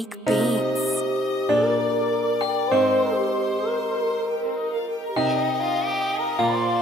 Unique Beats. Yeah.